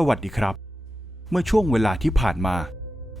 สวัสดีครับ เมื่อช่วงเวลาที่ผ่านมา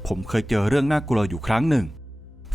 ผมเคยเจอเรื่องน่ากลัวอยู่ครั้งหนึ่ง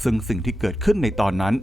ซึ่งสิ่งที่เกิดขึ้นในตอนนั้น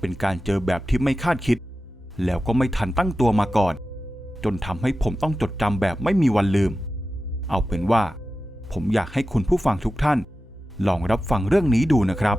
เป็นการเจอแบบที่ไม่คาดคิด แล้วก็ไม่ทันตั้งตัวมาก่อน จนทำให้ผมต้องจดจำแบบไม่มีวันลืม เอาเป็นว่า ผมอยากให้คุณผู้ฟังทุกท่าน ลองรับฟังเรื่องนี้ดูนะครับ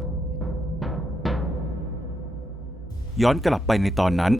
ย้อนกลับไปในตอนนั้น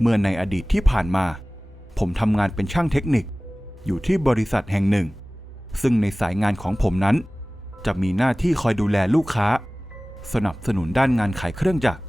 เมื่อในอดีตที่ผ่านมา ผมทำงานเป็นช่างเทคนิค อยู่ที่บริษัทแห่งหนึ่ง ซึ่งในสายงานของผมนั้น จะมีหน้าที่คอยดูแลลูกค้า สนับสนุนด้านงานขายเครื่องจักร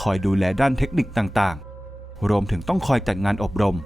คอยดูแลด้านเทคนิคต่างๆ รวมถึงต้องคอยจัดงานอบรม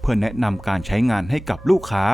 เพื่อแนะนำการใช้งานให้กับลูกค้า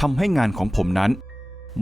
ทำให้งานของผมนั้น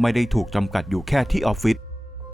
ไม่ได้ถูกจำกัดอยู่แค่ที่ออฟฟิศ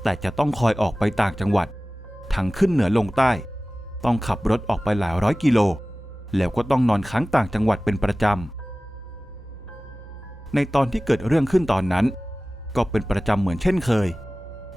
แต่จะต้องคอยออกไปต่างจังหวัด ทั้งขึ้นเหนือลงใต้ ต้องขับรถออกไปหลายร้อยกิโล แล้วก็ต้องนอนค้างต่างจังหวัดเป็นประจำ ในตอนที่เกิดเรื่องขึ้นตอนนั้น ก็เป็นประจำเหมือนเช่นเคย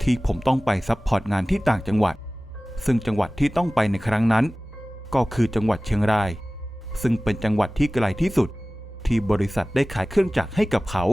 ที่ผมต้องไปซัพพอร์ตงานที่ต่างจังหวัด ซึ่งจังหวัดที่ต้องไปในครั้งนั้น ก็คือจังหวัดเชียงราย ซึ่งเป็นจังหวัดที่ไกลที่สุด ที่บริษัทได้ขายเครื่องจักรให้กับเขา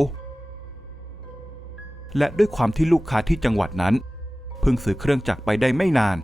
และด้วยความที่ลูกค้าที่จังหวัดนั้นเพิ่งซื้อเครื่องจักรไปได้ไม่นาน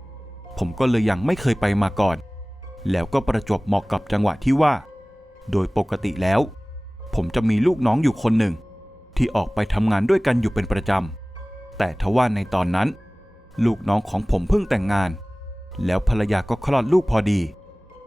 ผมก็เลยยังไม่เคยไปมาก่อน แล้วก็ประจวบเหมาะกับจังหวะที่ว่า โดยปกติแล้ว ผมจะมีลูกน้องอยู่คนหนึ่ง ที่ออกไปทำงานด้วยกันอยู่เป็นประจำ แต่ทว่าในตอนนั้น ลูกน้องของผมเพิ่งแต่งงาน แล้วภรรยาก็คลอดลูกพอดี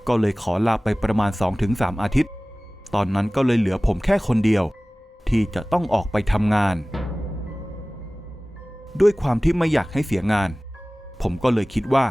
ก็เลยขอลาไปประมาณ 2-3 อาทิตย์ ตอนนั้นก็เลยเหลือผมแค่คนเดียว ที่จะต้องออกไปทำงาน ด้วยความที่ไม่อยากให้เสียงาน ผมก็เลยคิดว่า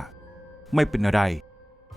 ไม่เป็นไร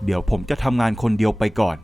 เดี๋ยวผมจะทำงานคนเดียวไปก่อน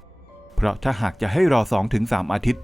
เพราะถ้าหากจะให้รอ2-3อาทิตย์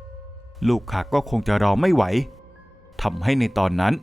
ลูกค้าก็คงจะรอไม่ไหวทำให้ในตอนนั้น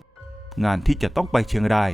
งานที่จะต้องไปเชียงราย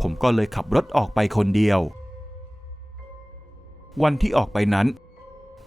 ผมก็เลยขับรถออกไปคนเดียว วันที่ออกไปนั้น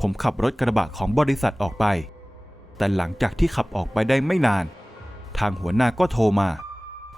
ผมขับรถกระบะของบริษัทออกไป แต่หลังจากที่ขับออกไปได้ไม่นาน ทางหัวหน้าก็โทรมา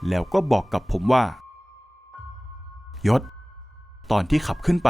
แล้วก็บอกกับผมว่ายศ ตอนที่ขับขึ้นไป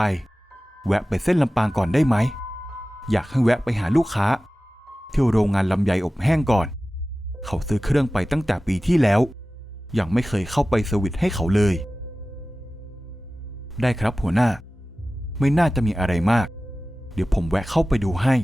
แวะไปเส้นลำปางก่อนได้ไหม อยากให้แวะไปหาลูกค้าที่โรงงานลำไยอบแห้งก่อน เขาซื้อเครื่องไปตั้งแต่ปีที่แล้ว ยังไม่เคยเข้าไปสวิตช์ให้เขาเลย ได้ครับหัวหน้า ไม่น่าจะมีอะไรมาก เดี๋ยวผมแวะเข้าไปดูให้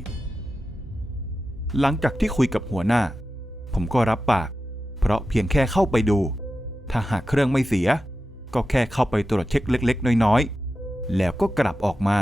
หลังจากที่คุยกับหัวหน้า ผมก็รับปาก เพราะเพียงแค่เข้าไปดู ถ้าหากเครื่องไม่เสีย ก็แค่เข้าไปตรวจเช็คเล็ก ๆ น้อยๆ แล้วก็กลับออกมา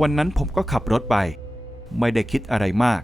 วันนั้นผมก็ขับรถไป ไม่ได้คิดอะไรมาก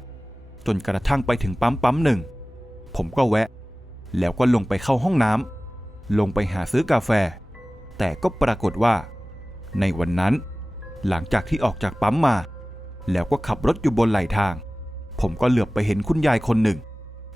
จนกระทั่งไปถึงปั๊มปั๊มหนึ่ง ผมก็แวะ แล้วก็ลงไปเข้าห้องน้ำลงไปหาซื้อกาแฟ แต่ก็ปรากฏว่า ในวันนั้น หลังจากที่ออกจากปั๊มมา แล้วก็ขับรถอยู่บนไหลทาง ผมก็เหลือบไปเห็นคุณยายคนหนึ่ง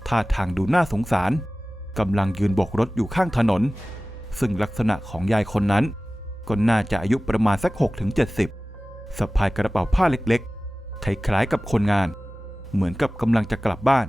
ท่าทางดูน่าสงสารกำลังยืนโบกรถอยู่ข้างถนน ซึ่งลักษณะของยายคนนั้น ก็น่าจะอายุประมาณสัก6ถึง70 สะพายกระเป๋าผ้าเล็กๆ คล้ายๆกับคนงาน เหมือนกับกำลังจะกลับบ้าน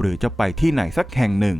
หรือจะไปที่ไหนสักแห่งหนึ่ง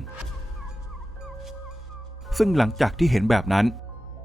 ซึ่งหลังจากที่เห็นแบบนั้น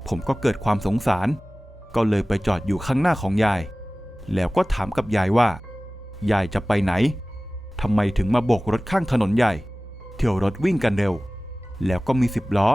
ผมก็เกิดความสงสาร ก็เลยไปจอดอยู่ข้างหน้าของยาย แล้วก็ถามกับยายว่า ยายจะไปไหนทำไมถึงมาโบกรถข้างถนนใหญ่ เที่ยวรถวิ่งกันเร็ว แล้วก็มีสิบล้อ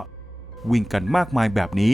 วิ่งกันมากมายแบบนี้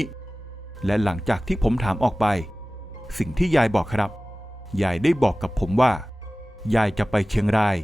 และหลังจากที่ผมถามออกไป สิ่งที่ยายบอกครับ ยายได้บอกกับผมว่า ยายจะไปเชียงราย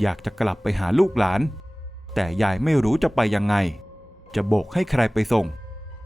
อยากจะกลับไปหาลูกหลาน แต่ยายไม่รู้จะไปยังไง จะโบกให้ใครไปส่ง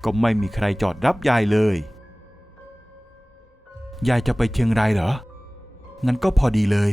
ก็ไม่มีใครจอดรับยายเลย ยายจะไปเชียงรายเหรอ งั้นก็พอดีเลย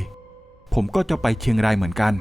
ผมก็จะไปเชียงรายเหมือนกัน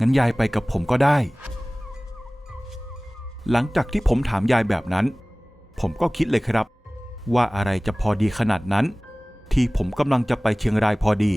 งั้นยายไปกับผมก็ได้ หลังจากที่ผมถามยายแบบนั้น ผมก็คิดเลยครับ ว่าอะไรจะพอดีขนาดนั้น ที่ผมกำลังจะไปเชียงรายพอดี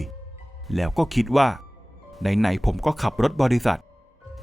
แล้วก็คิดว่า ไหนๆผมก็ขับรถบริษัท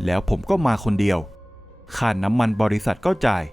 แล้วผมก็มาคนเดียว ค่าน้ำมันบริษัทก็จ่าย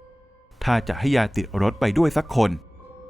ถ้าจะให้ยายติดรถไปด้วยสักคน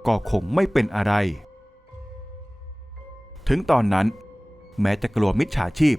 ก็คงไม่เป็นอะไร ถึงตอนนั้น แม้จะกลัวมิจฉาชีพ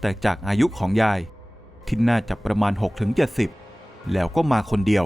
แต่จากอายุของยายที่น่าจะประมาณ 6-70 แล้วก็มาคนเดียว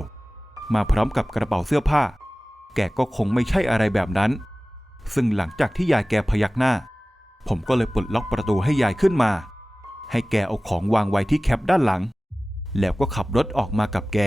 มาพร้อมกับกระเป๋าเสื้อผ้า แกก็คงไม่ใช่อะไรแบบนั้น ซึ่งหลังจากที่ยายแกพยักหน้า ผมก็เลยปลดล็อกประตูให้ยายขึ้นมา ให้แกเอาของวางไว้ที่แคปด้านหลัง แล้วก็ขับรถออกมากับแก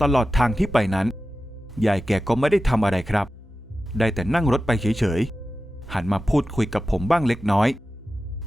ตลอดทางที่ไปนั้น ยายแกก็ไม่ได้ทำอะไรครับ ได้แต่นั่งรถไปเฉยๆ หันมาพูดคุยกับผมบ้างเล็กน้อย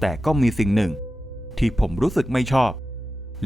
แต่ก็มีสิ่งหนึ่ง ที่ผมรู้สึกไม่ชอบ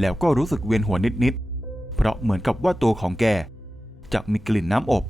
แล้วก็รู้สึกเวียนหัวนิดๆ เพราะเหมือนกับว่าตัวของแก จะมีกลิ่นน้ำอบ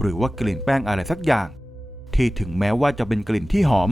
หรือว่ากลิ่นแป้งอะไรสักอย่าง ที่ถึงแม้ว่าจะเป็นกลิ่นที่หอม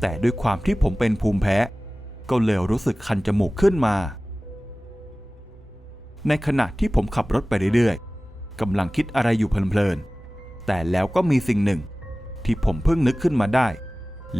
แต่ด้วยความที่ผมเป็นภูมิแพ้ ก็เลยรู้สึกคันจมูกขึ้นมา ในขณะที่ผมขับรถไปเรื่อยๆกำลังคิดอะไรอยู่เพลินๆ แต่แล้วก็มีสิ่งหนึ่ง ที่ผมเพิ่งนึกขึ้นมาได้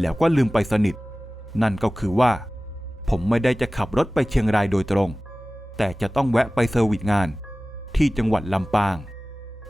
แล้วก็ลืมไปสนิท นั่นก็คือว่า ผมไม่ได้จะขับรถไปเชียงรายโดยตรง แต่จะต้องแวะไปเซอร์วิสงาน ที่จังหวัดลำปาง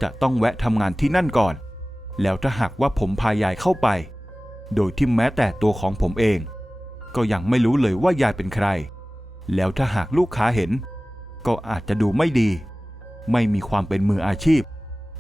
จะต้องแวะทำงานที่นั่นก่อน แล้วถ้าหากว่าผมพายายเข้าไป โดยที่แม้แต่ตัวของผมเอง ก็ยังไม่รู้เลยว่ายายเป็นใคร แล้วถ้าหากลูกค้าเห็น ก็อาจจะดูไม่ดี ไม่มีความเป็นมืออาชีพ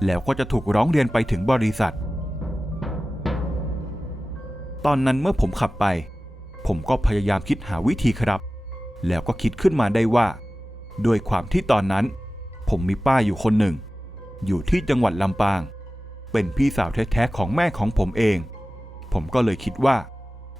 แล้วก็จะถูกร้องเรียนไปถึงบริษัท ตอนนั้นเมื่อผมขับไป ผมก็พยายามคิดหาวิธีครับ แล้วก็คิดขึ้นมาได้ว่า ด้วยความที่ตอนนั้น ผมมีป้าอยู่คนหนึ่ง อยู่ที่จังหวัดลำปาง เป็นพี่สาวแท้ๆของแม่ของผมเอง ผมก็เลยคิดว่า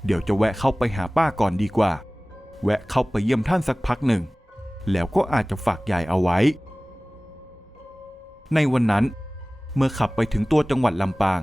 เดี๋ยวจะแวะเข้าไปหาป้าก่อนดีกว่า แวะเข้าไปเยี่ยมท่านสักพักหนึ่ง แล้วก็อาจจะฝากยายเอาไว้ ในวันนั้น เมื่อขับไปถึงตัวจังหวัดลำปาง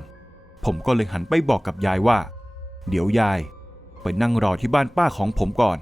ผมก็เลยหันไปบอกกับยายว่า เดี๋ยวยาย ไปนั่งรอที่บ้านป้าของผมก่อน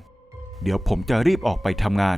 เดี๋ยวผมจะรีบออกไปทำงาน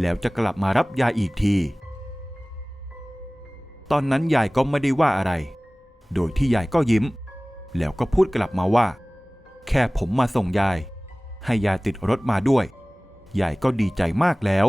แล้วจะกลับมารับยายอีกที ตอนนั้นยายก็ไม่ได้ว่าอะไร โดยที่ยายก็ยิ้ม แล้วก็พูดกลับมาว่า แค่ผมมาส่งยาย ให้ยายติดรถมาด้วย ยายก็ดีใจมากแล้ว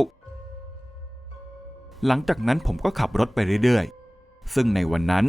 หลังจากนั้นผมก็ขับรถไปเรื่อยๆ ซึ่งในวันนั้น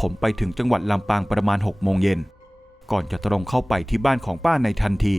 ผมไปถึงจังหวัดลำปางประมาณ6โมงเย็น ก่อนจะตรงเข้าไปที่บ้านของป้าในทันที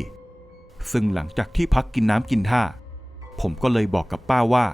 ซึ่งหลังจากที่พักกินน้ำกินท่า ผมก็เลยบอกกับป้าว่า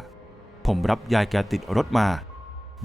ผมรับยายแกติดรถมา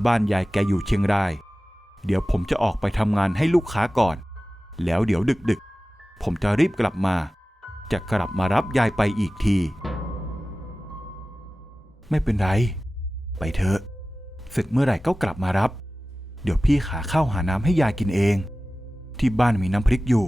บ้านยายแกอยู่เชียงราย เดี๋ยวผมจะออกไปทำงานให้ลูกค้าก่อน แล้วเดี๋ยวดึกๆ ผมจะรีบกลับมา จะกลับมารับยายไปอีกที ไม่เป็นไร ไปเถอะเสร็จเมื่อไหร่ก็กลับมารับ เดี๋ยวพี่หาข้าวหาน้ำให้ยายกินเอง ที่บ้านมีน้ำพริกอยู่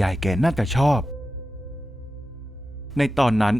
ยายแกน่าจะชอบ ในตอนนั้น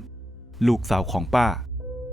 ลูกสาวของป้า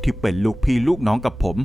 ที่เป็นลูกพี่ลูกน้องกับผม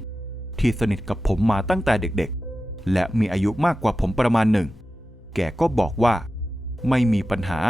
ที่สนิทกับผมมาตั้งแต่เด็กๆ และมีอายุมากกว่าผมประมาณหนึ่ง แกก็บอกว่า ไม่มีปัญหา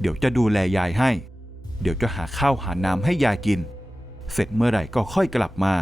เดี๋ยวจะดูแลยายให้ เดี๋ยวจะหาข้าวหาน้ำให้ยายกิน เสร็จเมื่อไหร่ก็ค่อยกลับมา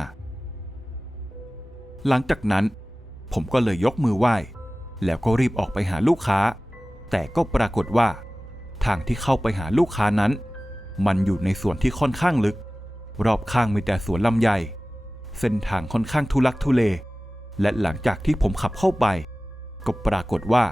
หลังจากนั้น ผมก็เลยยกมือไหว้ แล้วก็รีบออกไปหาลูกค้า แต่ก็ปรากฏว่า ทางที่เข้าไปหาลูกค้านั้น มันอยู่ในส่วนที่ค่อนข้างลึก รอบข้างมีแต่สวนลำไย เส้นทางค่อนข้างทุลักทุเล และหลังจากที่ผมขับเข้าไป ก็ปรากฏว่า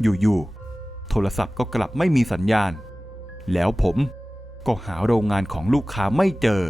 อยู่ๆ โทรศัพท์ก็กลับไม่มีสัญญาณ แล้วผมก็หาโรงงานของลูกค้าไม่เจอ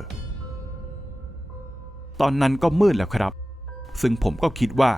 ตอนนั้นก็มืดแล้วครับ ซึ่งผมก็คิดว่า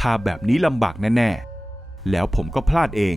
ถ้าแบบนี้ลำบากแน่ๆ แล้วผมก็พลาดเอง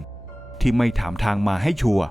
ที่ไม่ถามทางมาให้ชัวร์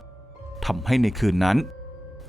ทำให้ในคืนนั้น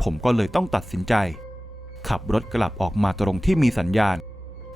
ผมก็เลยต้องตัดสินใจ ขับรถกลับออกมาตรงที่มีสัญญาณ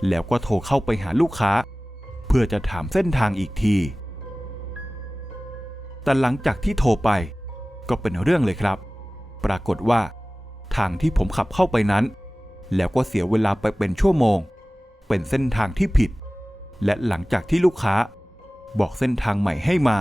แล้วก็โทรเข้าไปหาลูกค้า เพื่อจะถามเส้นทางอีกที แต่หลังจากที่โทรไป ก็เป็นเรื่องเลยครับ ปรากฏว่า ทางที่ผมขับเข้าไปนั้น แล้วก็เสียเวลาไปเป็นชั่วโมง เป็นเส้นทางที่ผิด และหลังจากที่ลูกค้า บอกเส้นทางใหม่ให้มา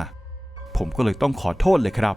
ผมก็เลยต้องขอโทษเลยครับ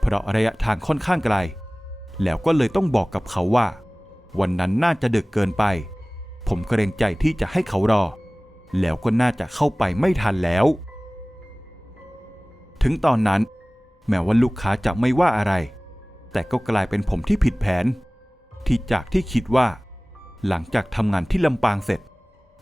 เพราะระยะทางค่อนข้างไกล แล้วก็เลยต้องบอกกับเขาว่า วันนั้นน่าจะดึกเกินไป ผมเกรงใจที่จะให้เขารอ แล้วก็น่าจะเข้าไปไม่ทันแล้ว ถึงตอนนั้น แม้ว่าลูกค้าจะไม่ว่าอะไร แต่ก็กลายเป็นผมที่ผิดแผน ที่จากที่คิดว่า หลังจากทำงานที่ลำปางเสร็จ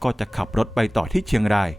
ก็จะขับรถไปต่อที่เชียงราย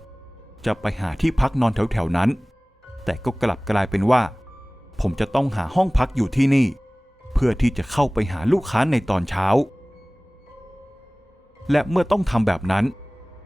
จะไปหาที่พักนอนแถวๆนั้น แต่ก็กลับกลายเป็นว่า ผมจะต้องหาห้องพักอยู่ที่นี่ เพื่อที่จะเข้าไปหาลูกค้าในตอนเช้า และเมื่อต้องทำแบบนั้น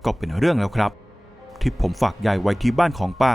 ก็เป็นเรื่องแล้วครับ ที่ผมฝากยายไว้ที่บ้านของป้า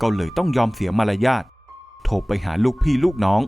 ก็เลยต้องยอมเสียมารยาทโทรไปหาลูกพี่ลูกน้อง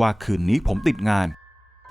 ว่าคืนนี้ผมติดงาน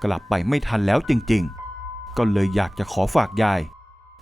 กลับไปไม่ทันแล้วจริงๆ ก็เลยอยากจะขอฝากยาย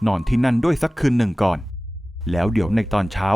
นอนที่นั่นด้วยสักคืนหนึ่งก่อน แล้วเดี๋ยวในตอนเช้า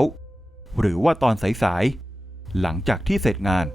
หรือว่าตอนสายๆหลังจากที่เสร็จงาน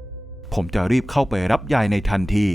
ผมจะรีบเข้าไปรับยายในทันที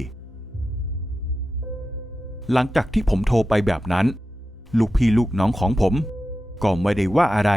หลังจากที่ผมโทรไปแบบนั้น ลูกพี่ลูกน้องของผม ก็ไม่ได้ว่าอะไร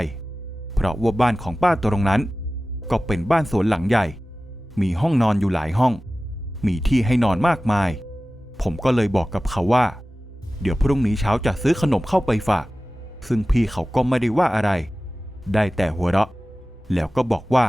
เพราะว่าบ้านของป้าตรงนั้น ก็เป็นบ้านสวนหลังใหญ่ มีห้องนอนอยู่หลายห้อง มีที่ให้นอนมากมาย ผมก็เลยบอกกับเขาว่าเดี๋ยวพรุ่งนี้เช้าจะซื้อขนมเข้าไปฝาก ซึ่งพี่เขาก็ไม่ได้ว่าอะไร ได้แต่หัวเราะ แล้วก็บอกว่า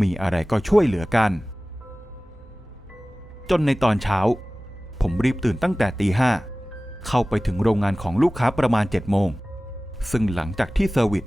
มีอะไรก็ช่วยเหลือกัน จนในตอนเช้า ผมรีบตื่นตั้งแต่ตีห้าเข้าไปถึงโรงงานของลูกค้าประมาณ7จ็ดโมง ซึ่งหลังจากที่เซอร์วิส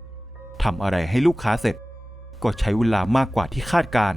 ทำอะไรให้ลูกค้าเสร็จ ก็ใช้เวลามากกว่าที่คาดการ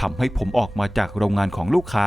ทำให้ผมออกมาจากโรงงานของลูกค้า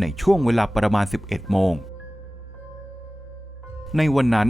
ในช่วงเวลาประมาณ 11 โมง ในวันนั้น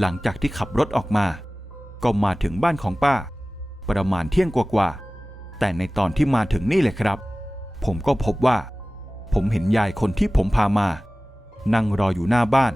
หลังจากที่ขับรถออกมา ก็มาถึงบ้านของป้า ประมาณเที่ยงกว่าๆแต่ในตอนที่มาถึงนี่เลยครับ ผมก็พบว่า ผมเห็นยายคนที่ผมพามา นั่งรออยู่หน้าบ้าน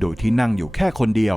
โดยที่นั่งอยู่แค่คนเดียว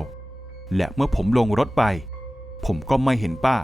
และเมื่อผมลงรถไป ผมก็ไม่เห็นป้า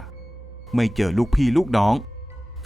ไม่เจอลูกพี่ลูกน้อง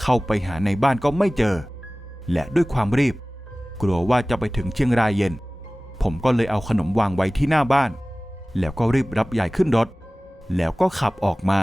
เข้าไปหาในบ้านก็ไม่เจอ และด้วยความรีบ กลัวว่าจะไปถึงเชียงรายเย็น ผมก็เลยเอาขนมวางไว้ที่หน้าบ้าน แล้วก็รีบรับยายขึ้นรถ แล้วก็ขับออกมา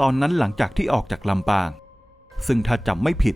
ตอนนั้นหลังจากที่ออกจากลำปาง ซึ่งถ้าจำไม่ผิด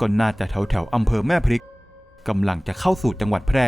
ก็น่าจะแถวแถวอำเภอแม่พริกกำลังจะเข้าสู่จังหวัดแพร่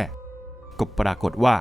ก็ปรากฏว่า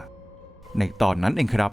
ในตอนนั้นเองครับ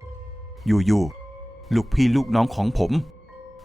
อยู่ๆลูกพี่ลูกน้องของผม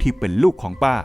ที่เป็นลูกของป้า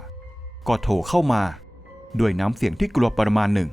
ก็โทรเข้ามา ด้วยน้ำเสียงที่กลัวประมาณหนึ่ง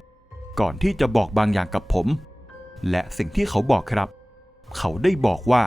ก่อนที่จะบอกบางอย่างกับผม และสิ่งที่เขาบอกครับ เขาได้บอกว่า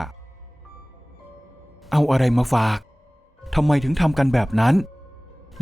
เอาอะไรมาฝากทำไมถึงทำกันแบบนั้น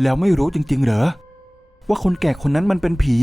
แล้วไม่รู้จริง ๆ เหรอ ว่าคนแก่คนนั้นมันเป็นผี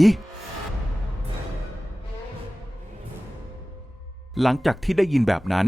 หลังจากที่ได้ยินแบบนั้น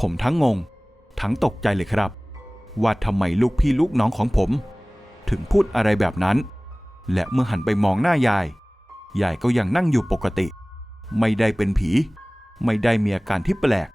ผมทั้งงง ทั้งตกใจเลยครับ ว่าทำไมลูกพี่ลูกน้องของผม ถึงพูดอะไรแบบนั้น และเมื่อหันไปมองหน้ายาย ยายก็ยังนั่งอยู่ปกติ ไม่ได้เป็นผี ไม่ได้มีอาการที่แปลก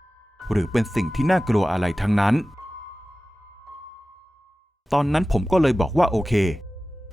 หรือเป็นสิ่งที่น่ากลัวอะไรทั้งนั้น ตอนนั้นผมก็เลยบอกว่าโอเค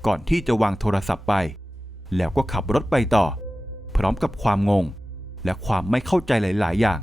ก่อนที่จะวางโทรศัพท์ไป แล้วก็ขับรถไปต่อ พร้อมกับความงง และความไม่เข้าใจหลาย ๆ อย่าง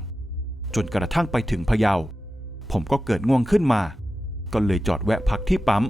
จนกระทั่งไปถึงพะเยา ผมก็เกิดง่วงขึ้นมา ก็เลยจอดแวะพักที่ปั๊ม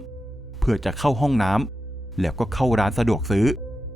เพื่อจะเข้าห้องน้ำแล้วก็เข้าร้านสะดวกซื้อ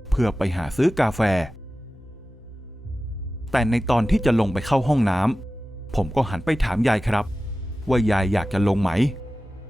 เพื่อไปหาซื้อกาแฟ แต่ในตอนที่จะลงไปเข้าห้องน้ำผมก็หันไปถามยายครับ ว่ายายอยากจะลงไหม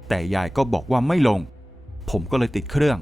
แต่ยายก็บอกว่าไม่ลง ผมก็เลยติดเครื่อง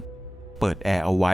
เปิดแอร์เอาไว้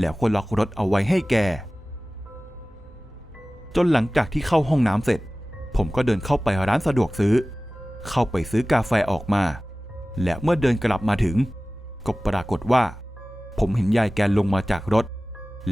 แล้วก็ล็อกรถเอาไว้ให้แก จนหลังจากที่เข้าห้องน้ำเสร็จ ผมก็เดินเข้าไปร้านสะดวกซื้อ เข้าไปซื้อกาแฟออกมา และเมื่อเดินกลับมาถึง ก็ปรากฏว่า ผมเห็นยายแกลงมาจากรถ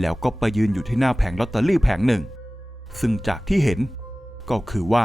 แล้วก็ไปยืนอยู่ที่หน้าแผงลอตเตอรี่แผงหนึ่ง ซึ่งจากที่เห็น ก็คือว่า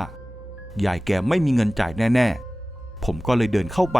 ยายแกไม่มีเงินจ่ายแน่ ๆ ผมก็เลยเดินเข้าไป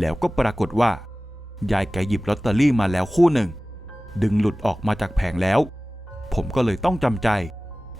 แล้วก็ปรากฏว่า ยายแกหยิบลอตเตอรี่มาแล้วคู่หนึ่ง ดึงหลุดออกมาจากแผงแล้ว ผมก็เลยต้องจำใจ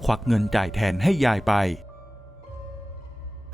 ควักเงินจ่ายแทนให้ยายไป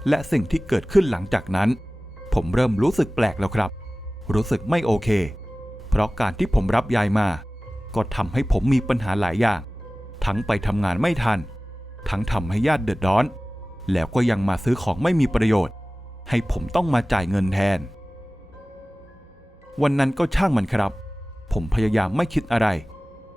และสิ่งที่เกิดขึ้นหลังจากนั้น ผมเริ่มรู้สึกแปลกแล้วครับ รู้สึกไม่โอเค เพราะการที่ผมรับยายมา ก็ทำให้ผมมีปัญหาหลายอย่าง ทั้งไปทำงานไม่ทัน ทั้งทำให้ญาติเดือดร้อน แล้วก็ยังมาซื้อของไม่มีประโยชน์ ให้ผมต้องมาจ่ายเงินแทน วันนั้นก็ช่างมันครับ ผมพยายามไม่คิดอะไร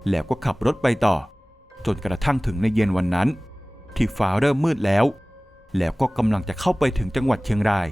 แล้วก็ขับรถไปต่อ จนกระทั่งถึงในเย็นวันนั้น ที่ฟ้าเริ่มมืดแล้ว แล้วก็กำลังจะเข้าไปถึงจังหวัดเชียงราย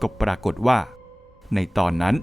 ก็ปรากฏว่า ในตอนนั้น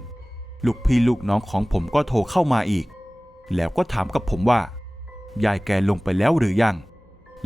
ลูกพี่ลูกน้องของผมก็โทรเข้ามาอีก แล้วก็ถามกับผมว่า ยายแกลงไปแล้วหรือยัง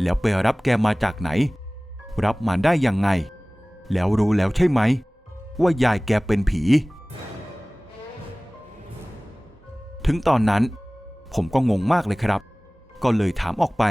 แล้วไปรับแกมาจากไหน รับมาได้ยังไง แล้วรู้แล้วใช่ไหม ว่ายายแกเป็นผี ถึงตอนนั้น ผมก็งงมากเลยครับ ก็เลยถามออกไป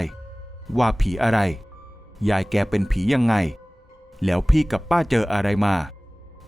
ว่าผีอะไร ยายแกเป็นผียังไง แล้วพี่กับป้าเจออะไรมา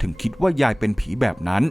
ถึงคิดว่ายายเป็นผีแบบนั้น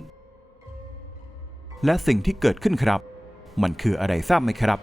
และสิ่งที่เกิดขึ้นครับ มันคืออะไรทราบไหมครับ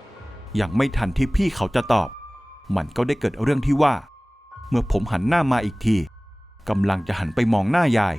ยังไม่ทันที่พี่เขาจะตอบ มันก็ได้เกิดเรื่องที่ว่า เมื่อผมหันหน้ามาอีกทีกำลังจะหันไปมองหน้ายาย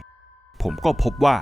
ผมก็พบว่า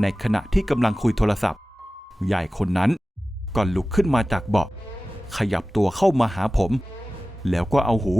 ในขณะที่กำลังคุยโทรศัพท์ ยายคนนั้นก็ลุกขึ้นมาจากเบาะ ขยับตัวเข้ามาหาผม แล้วก็เอาหู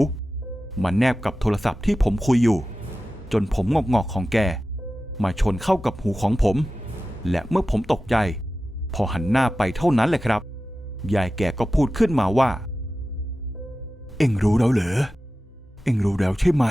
มาแนบกับโทรศัพท์ที่ผมคุยอยู่ จนผมงอกๆของแก มาชนเข้ากับหูของผม และเมื่อผมตกใจ พอหันหน้าไปเท่านั้นแหละครับ ยายแกก็พูดขึ้นมาว่า เอ็งรู้แล้วเหรอ เอ็งรู้แล้วใช่ไหม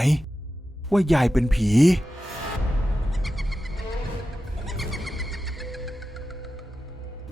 ว่ายายเป็นผี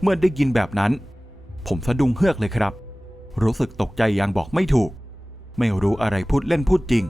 เมื่อได้ยินแบบนั้น ผมสะดุ้งเฮือกเลยครับ รู้สึกตกใจอย่างบอกไม่ถูก ไม่รู้อะไรพูดเล่นพูดจริง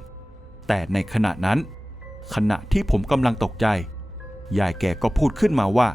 แต่ในขณะนั้น ขณะที่ผมกำลังตกใจ ยายแกก็พูดขึ้นมาว่า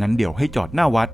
งั้นเดี๋ยวให้จอดหน้าวัด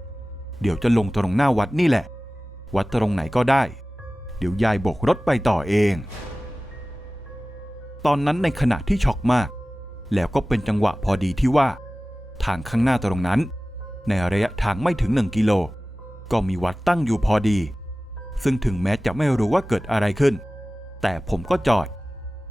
เดี๋ยวจะลงตรงหน้าวัดนี่แหละ วัดตรงไหนก็ได้ เดี๋ยวยายโบกรถไปต่อเอง ตอนนั้นในขณะที่ช็อกมาก แล้วก็เป็นจังหวะพอดีที่ว่า ทางข้างหน้าตรงนั้น ในระยะทางไม่ถึงหนึ่งกิโล ก็มีวัดตั้งอยู่พอดี ซึ่งถึงแม้จะไม่รู้ว่าเกิดอะไรขึ้น แต่ผมก็จอด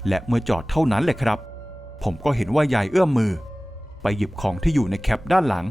และเมื่อจอดเท่านั้นแหละครับ ผมก็เห็นว่ายายเอื้อมมือ ไปหยิบของที่อยู่ในแคปด้านหลัง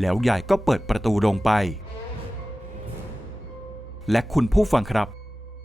แล้วยายก็เปิดประตูลงไป และคุณผู้ฟังครับ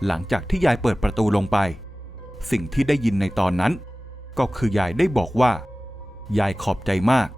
หลังจากที่ยายเปิดประตูลงไป สิ่งที่ได้ยินในตอนนั้น ก็คือยายได้บอกว่า ยายขอบใจมาก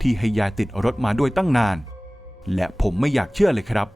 ที่ให้ยายติดรถมาด้วยตั้งนาน และผมไม่อยากเชื่อเลยครับ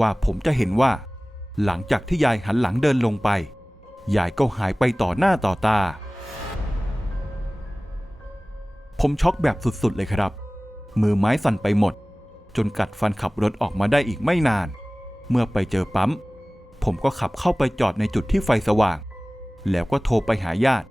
ว่าผมจะเห็นว่า หลังจากที่ยายหันหลังเดินลงไป ยายก็หายไปต่อหน้าต่อตาผมช็อกแบบสุดๆเลยครับ มือไม้สั่นไปหมด จนกัดฟันขับรถออกมาได้อีกไม่นาน เมื่อไปเจอปั๊ม ผมก็ขับเข้าไปจอดในจุดที่ไฟสว่าง แล้วก็โทรไปหาญาติ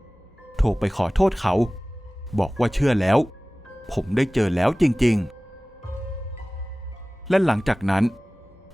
โทรไปขอโทษเขา บอกว่าเชื่อแล้ว ผมได้เจอแล้วจริง ๆ และหลังจากนั้น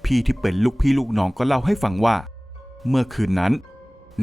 พี่ที่เป็นลูกพี่ลูกน้องก็เล่าให้ฟังว่า เมื่อคืนนั้น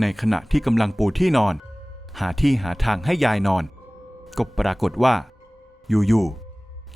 ในขณะที่กำลังปูที่นอน หาที่หาทางให้ยายนอน ก็ปรากฏว่า อยู่ๆ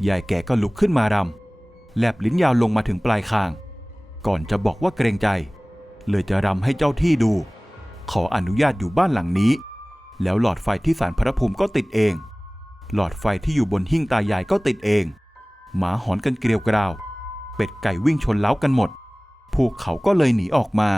ยายแกก็ลุกขึ้นมารำแลบลิ้นยาวลงมาถึงปลายคาง ก่อนจะบอกว่าเกรงใจ เลยจะรำให้เจ้าที่ดู ขออนุญาตอยู่บ้านหลังนี้ แล้วหลอดไฟที่ศาลพระภูมิก็ติดเอง หลอดไฟที่อยู่บนหิ้งตายายก็ติดเอง หมาหอนกันเกลียวกราว เป็ดไก่วิ่งชนเล้ากันหมด พวกเขาก็เลยหนีออกมา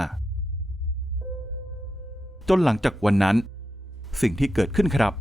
จนหลังจากวันนั้น สิ่งที่เกิดขึ้นครับ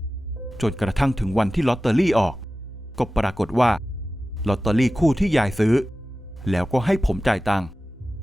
จนกระทั่งถึงวันที่ลอตเตอรี่ออก ก็ปรากฏว่าลอตเตอรี่คู่ที่ยายซื้อ แล้วก็ให้ผมจ่ายตังค์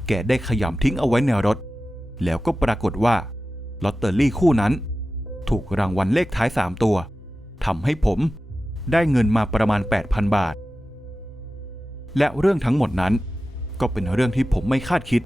แกได้ขยำทิ้งเอาไว้ในรถ แล้วก็ปรากฏว่าลอตเตอรี่คู่นั้น ถูกรางวัลเลขท้าย 3 ตัวทำให้ผมได้เงินมาประมาณ 8,000 บาท และเรื่องทั้งหมดนั้น ก็เป็นเรื่องที่ผมไม่คาดคิด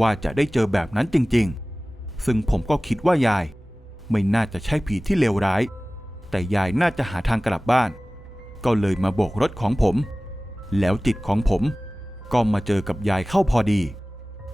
ว่าจะได้เจอแบบนั้นจริง ๆ ซึ่งผมก็คิดว่ายาย ไม่น่าจะใช่ผีที่เลวร้าย แต่ยายน่าจะหาทางกลับบ้าน ก็เลยมาโบกรถของผม แล้วจิตของผมก็มาเจอกับยายเข้าพอดี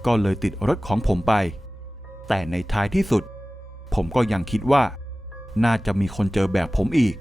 ก็เลยติดรถของผมไป แต่ในท้ายที่สุด ผมก็ยังคิดว่า น่าจะมีคนเจอแบบผมอีก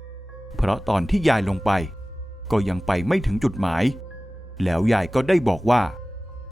เพราะตอนที่ยายลงไป ก็ยังไปไม่ถึงจุดหมาย แล้วยายก็ได้บอกว่า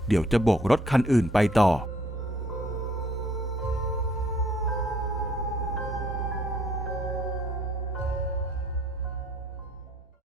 เดี๋ยวจะโบกรถคันอื่นไปต่อ